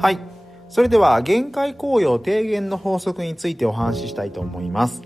はい。それでは限界効用低減の法則についてお話ししたいと思います。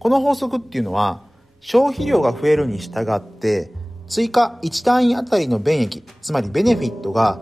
この法則っていうのは消費量が増えるに従って追加1単位あたりの便益つまりベネフィットが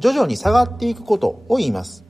徐々に下がっていくことを言います。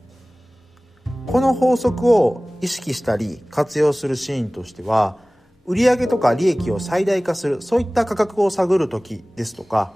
この法則を意識したり活用するシーンとしては売上とか利益を最大化するそういった価格を探る時ですとか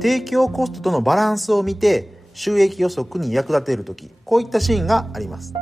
提供コストとのバランスを見て収益予測に役立てる時こういったシーンがあります。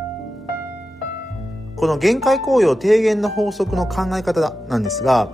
この限界効用低減の法則の考え方なんですが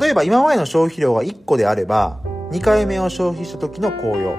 例えば今までの消費量が1個であれば2回目を消費した時の効用。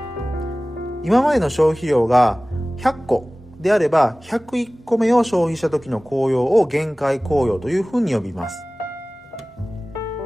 今までの消費量が100個であれば101個目を消費した時の効用を限界効用というふうに呼びます。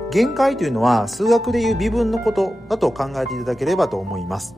限界というのは数学でいう微分のことだと考えていただければと思います。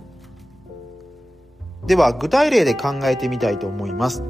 では具体例で考えてみたいと思います。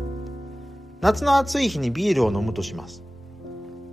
夏の暑い日にビールを飲むとします。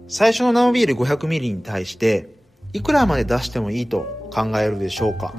最初の生ビール 500ml に対していくらまで出してもいいと考えるでしょうか。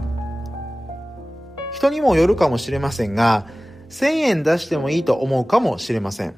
人にもよるかもしれませんが1000円出してもいいと思うかもしれません。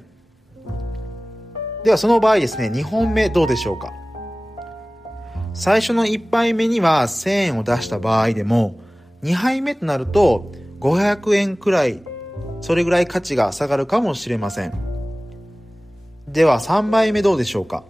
ではその場合ですね2本目どうでしょうか。最初の1杯目には1000円を出した場合でも2杯目となると500円くらいそれぐらい価値が下がるかもしれません。では3杯目どうでしょうか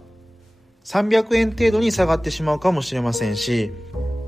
？300円程度に下がってしまうかもしれませんし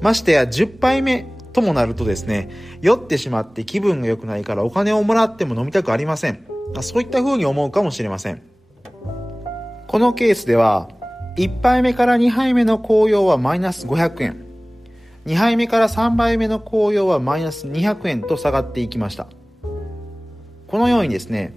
ましてや10杯目ともなるとですね酔ってしまって気分が良くないからお金をもらっても飲みたくありません。そういった風に思うかもしれません。このケースでは1杯目から2杯目の紅葉はマイナス500円。2杯目から3杯目の紅葉はマイナス200円と下がっていきました。このようにですね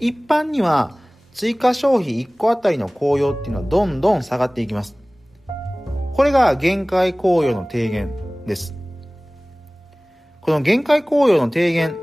一般には追加消費1個あたりの紅葉っていうのはどんどん下がっていきます。これが限界紅葉の低減です。この限界紅葉の低減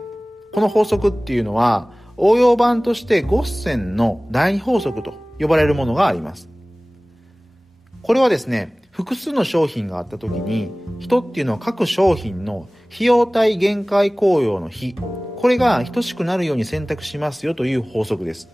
この法則っていうのは応用版としてゴッセンの第二法則と呼ばれるものがあります。これはですね複数の商品があった時に人っていうのは各商品の費用対限界紅葉の比これが等しくなるように選択しますよという法則です。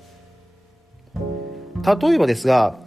例えばですが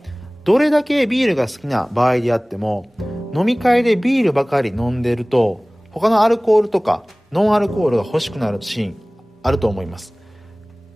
どれだけビールが好きな場合であっても飲み会でビールばかり飲んでると他のアルコールとかノンアルコールが欲しくなるシーンあると思います。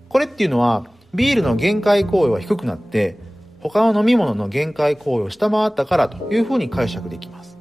これっていうのはビールの限界効用は低くなって他の飲み物の限界効用を下回ったからというふうに解釈できます。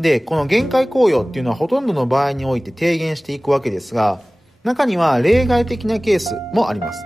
でこの限界効用っていうのはほとんどの場合において低減していくわけですが中には例外的なケースもあります。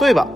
例えば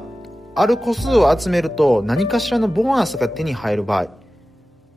ある個数を集めると何かしらのボーナスが手に入る場合。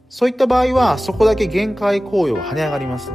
そういった場合はそこだけ限界効用が跳ね上がります。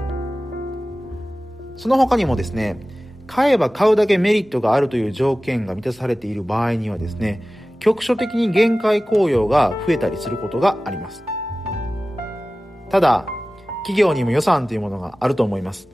その他にもですね買えば買うだけメリットがあるという条件が満たされている場合にはですね局所的に限界効用が増えたりすることがあります。ただ企業にも予算というものがあると思います。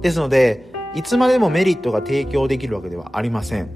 ですのでいつまでもメリットが提供できるわけではありません。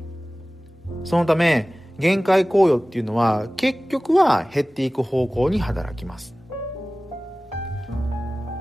そのため限界効用っていうのは結局は減っていく方向に働きます。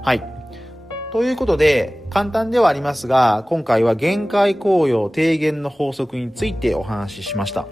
はい。ということで、簡単ではありますが、今回は限界効用低減の法則についてお話ししました。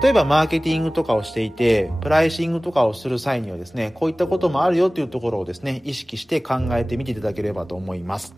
例えばマーケティングとかをしていて、プライシングとかをする際にはですね、こういったこともあるよというところをですね、意識して考えてみていただければと思います。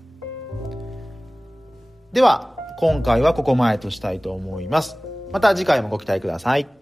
では、今回はここまでとしたいと思います。また次回もご期待ください。